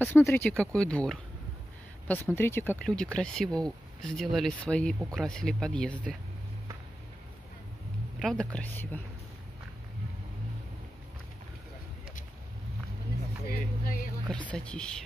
Посмотрите, какой двор. Посмотрите, как люди красиво сделали свои, украсили подъезды. Правда красиво? Красотища.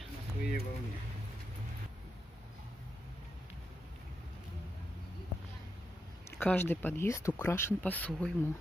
Каждый подъезд украшен по-своему.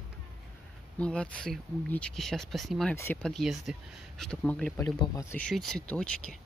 Молодцы, умнички. Сейчас поснимаем все подъезды, чтобы могли полюбоваться. Еще и цветочки.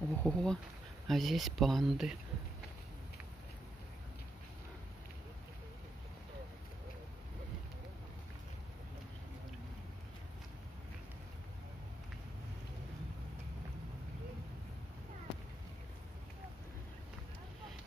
Ого, а здесь панды.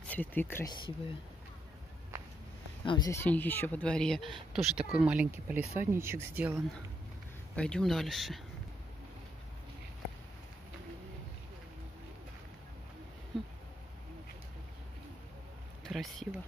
Цветы красивые. А здесь у них еще во дворе тоже такой маленький полисадничек сделан. Пойдем дальше. Красиво.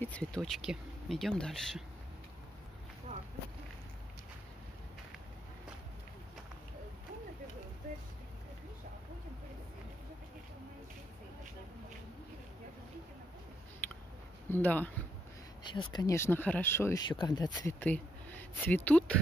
И цветочки. Идем дальше. Да, сейчас, конечно, хорошо еще, когда цветы цветут.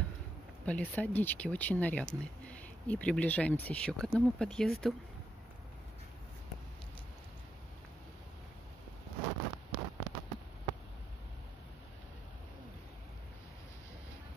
Полисаднички очень нарядные. И приближаемся еще к одному подъезду.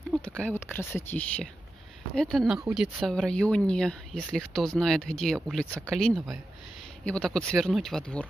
Вот такая вот красотища. Это находится в районе, если кто знает, где улица Калиновая. И вот так вот свернуть во двор.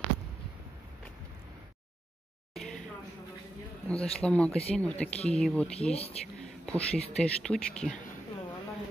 Зашла в магазин, вот такие вот есть пушистые штучки.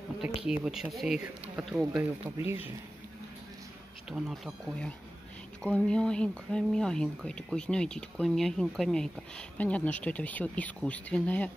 Вот такие вот, сейчас я их потрогаю поближе. Что оно такое? Такое мягенькое, мягенькое, такое, знаете, такое мягенькое, мягенькое. Понятно, что это все искусственное.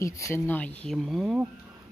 И цена ему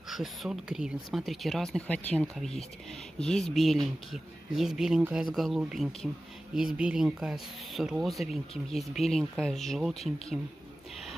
600 гривен. Смотрите, разных оттенков есть. Есть беленький, есть беленькая с голубеньким, есть беленькая с розовеньким, есть беленькая с желтеньким.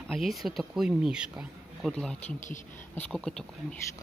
А есть вот такой мишка, кудлатенький. А сколько такой мишка?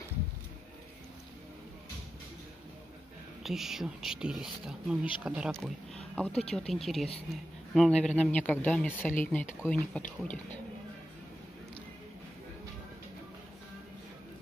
1400. Ну, мишка дорогой. А вот эти вот интересные. Ну, наверное, мне даме солидное такое не подходит.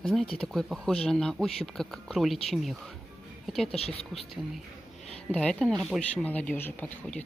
Знаете, такое похоже на ощупь, как кроличий мех. Хотя это же искусственный. Да, это, наверное, больше молодежи подходит.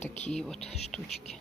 Такие вот штучки.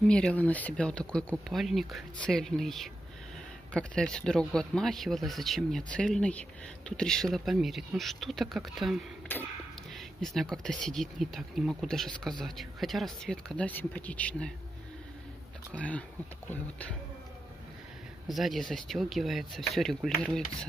Мерила на себя вот такой купальник цельный. Как-то я всю дорогу отмахивалась, зачем мне цельный. Тут решила померить. Ну что-то как-то, не знаю, как-то сидит не так, не могу даже сказать. Хотя расцветка, да, симпатичная. Такая, вот такой вот. Сзади застегивается, все регулируется.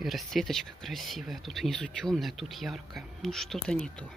И расцветочка красивая. Тут внизу темная, тут яркая. Ну что-то не то.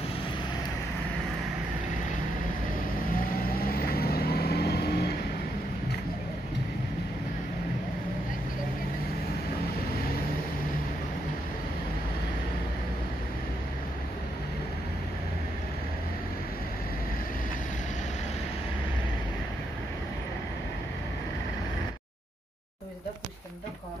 есть, допустим, Дакар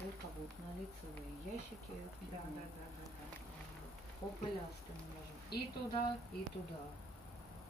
мы только вот на лицевые ящики да, да, да, да, да. по пылястым можем и туда, и туда.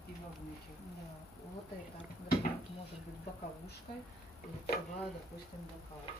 И вовнутрь. Да. Вот это, например, может быть боковушкой, лицевая, допустим, Дакар.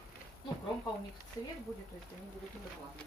Ну, кромка у них цвет будет, то есть они будут накладывать.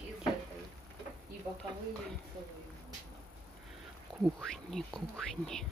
Из этой. И боковые, и лицевые можно. Кухни, кухни.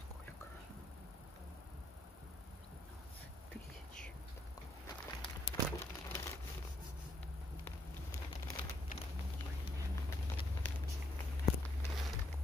Сколько? 15 тысяч.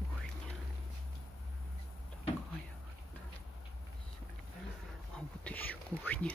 Кухня. Такая вот. А кухня.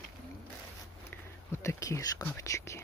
Вот такие шкафчики.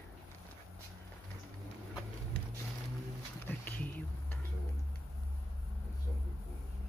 Такие.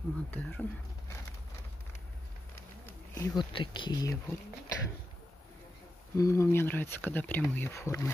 Модерн. И вот такие вот. Ну, мне нравится, когда прямые формы.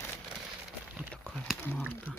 Вот такая вот морда.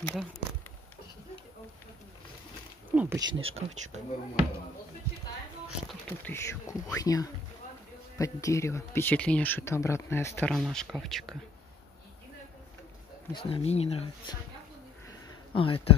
Да. Ну, обычный шкафчик. Что тут еще? Кухня под дерево. Впечатление, что это обратная сторона шкафчика. Не знаю, мне не нравится. А, это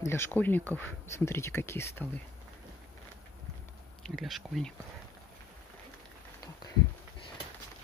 для школьников. Смотрите, какие столы. Для школьников. Так.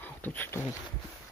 А, тут стол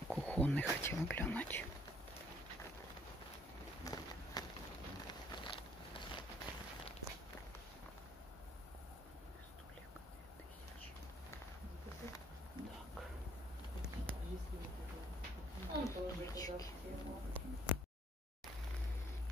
кухонный хотела глянуть.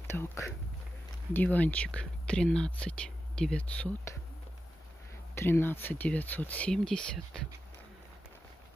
Так, диванчик 13 900, 13 970,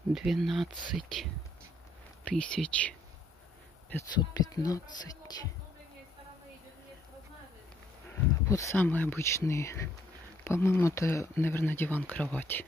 12 тысяч 515. Вот самые обычные. По-моему, это, наверное, диван-кровать.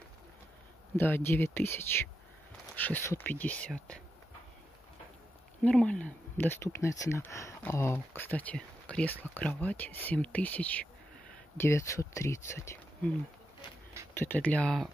Да, 9650. Нормально, доступная цена. А, кстати, кресло-кровать 7930. М. Вот это для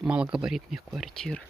малогабаритных квартир.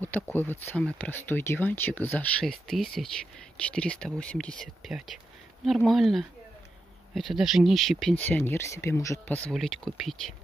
Вот такой вот самый простой диванчик за 6485. Нормально. Это даже нищий пенсионер себе может позволить купить.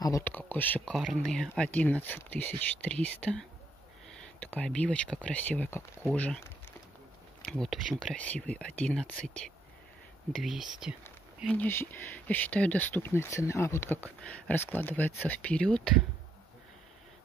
А вот какой шикарный. 11300. Такая обивочка красивая, как кожа. Вот очень красивый. 11200. И они, ж- я считаю, доступные цены. А вот как раскладывается вперед.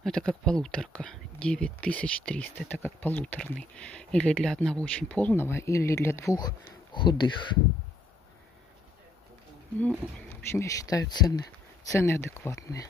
Ну, это как полуторка. 9300. Это как полуторный. Или для одного очень полного, или для двух худых. Ну, в общем, я считаю цены, цены адекватные.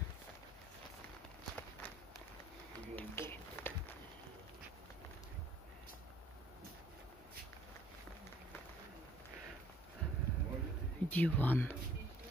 Диван.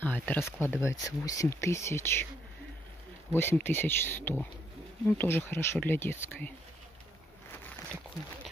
А, это раскладывается 8 тысяч, 8100. Ну, тоже хорошо для детской. Вот такой вот.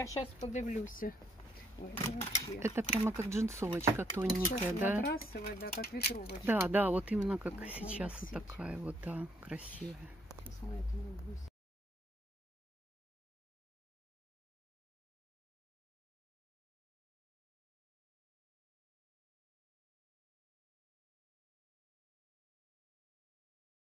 Я зараз подивлюся. Ой, вообще. Это прямо как джинсовочка тоненькая, Сейчас да? набрасывать, да, как ветровочка. Да, да, вот именно как Можно сейчас вот носить. такая вот, да, красивая. Сейчас мы это.